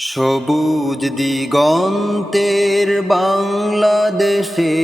সবুজ দিগন্তের বাংলাদেশে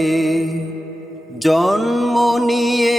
জন্ম নিয়ে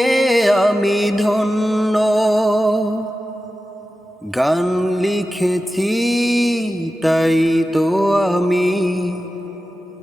আমি ধন্য। গান লিখেছি, তাই তো আমি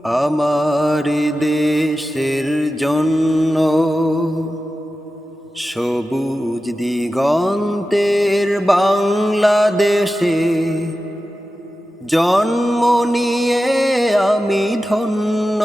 আমার দেশের জন্য। সবুজ দিগন্তের বাংলাদেশে জন্ম নিয়ে আমি ধন্য।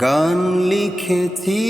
গান লিখেছি,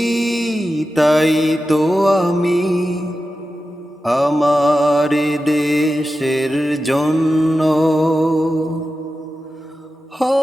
তাই তো আমি আমার দেশের জন্য। হো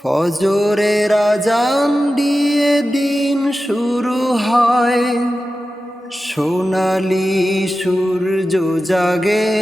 ফজরের আজান দিয়ে দিন শুরু হয়। সোনালি সূর্য জাগে।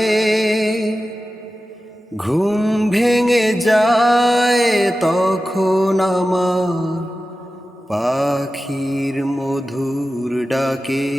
ঘুম ভেঙে যায় তখন আমার পাখির মধুর ডাকে।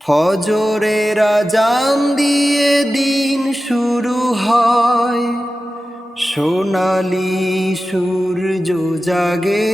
ফজরের আজান দিয়ে দিন শুরু হয়। সোনালি সূর্য জাগে,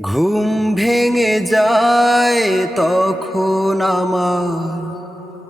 ঘুম ভেঙে যায় তখন আমার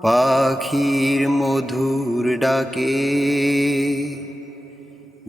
পাখির মধুর ডাকে।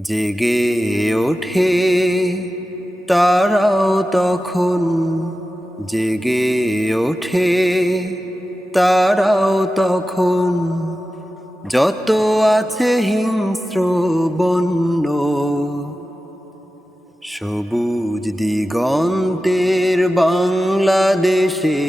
জেগে ওঠে তারাও তখন, জেগে ওঠে তারাও তখন। যত আছে হিংস্র বন্য, সবুজ দিগন্তের বাংলাদেশে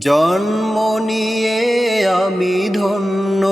জন্ম নিয়ে আমি ধন্য।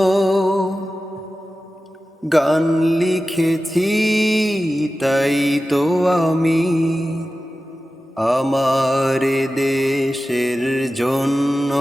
গান লিখেছি, তাই তো আমি আমার দেশের জন্য।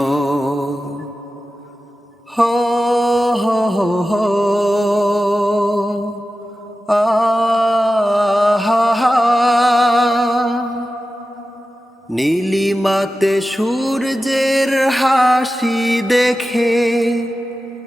নীলিমাতে সূর্যের হাসি দেখে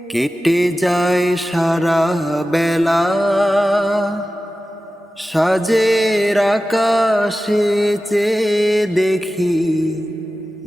কেটে যায় সারা বেলা। সাজের আকাশে চেয়ে দেখি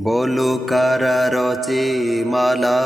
বলো কারা রচে মালা।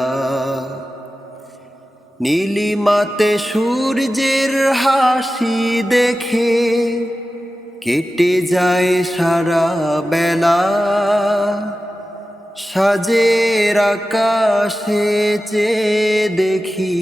নীলিমাতে সূর্যের হাসি দেখে কেটে যায় সারা বেলা। সাজের আকাশে চেয়ে দেখি,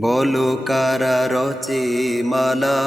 বলো কারা রচে মালা?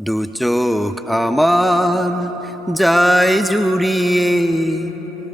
দু চোখ আমার যায় জুড়িয়ে,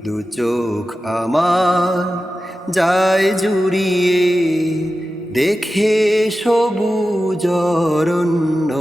দু চোখ আমার যায় জুড়িয়ে দেখে সবুজ অরণ্য।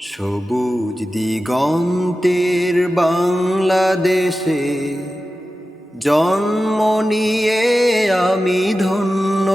সবুজ দিগন্তের বাংলাদেশে জন্ম নিয়ে আমি ধন্য।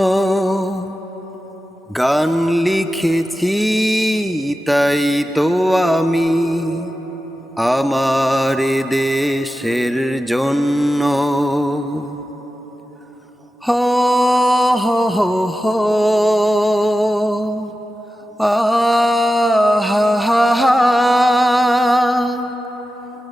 গান লিখেছি, তাই তো আমি আমার দেশের জন্য। হো হো হো হো।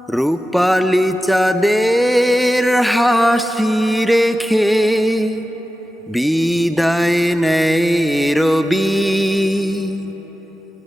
রূপালি চাঁদের হাসি রেখে বিদায় নেয় রবি।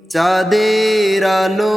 চাঁদের আলো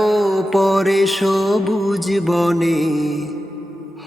পরে সবুজ বনে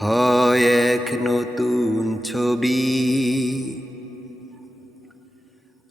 হয় এক নতুন ছবি।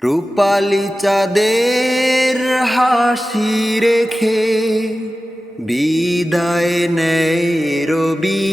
রূপালি চাঁদের হাসি রেখে বিদায় নেয় রবি।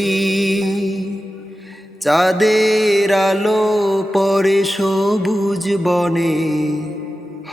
চাঁদের আলো পরে সবুজ বনে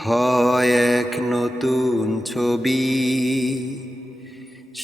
হয় এক নতুন ছবি।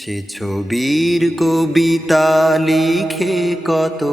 সে ছবির কবিতা লিখে কত?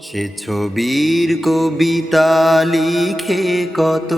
সে ছবির কবিতা লিখে কত?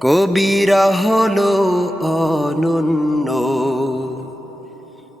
কবিরা হলো অনন্য।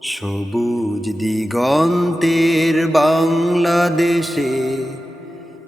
সবুজ দিগন্তের বাংলাদেশে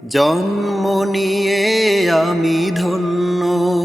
জন্ম নিয়ে আমি ধন্য।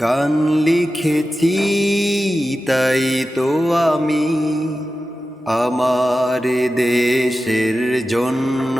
গান লিখেছি, তাই তো আমি আমার দেশের জন্য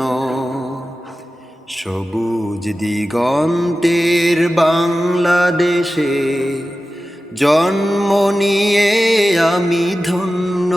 সবুজ দিগন্তের বাংলাদেশে জন্ম নিয়ে আমি ধন্য।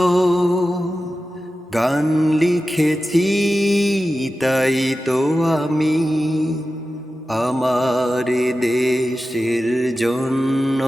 গান লিখেছি, তাই তো আমি আমার দেশের জন্য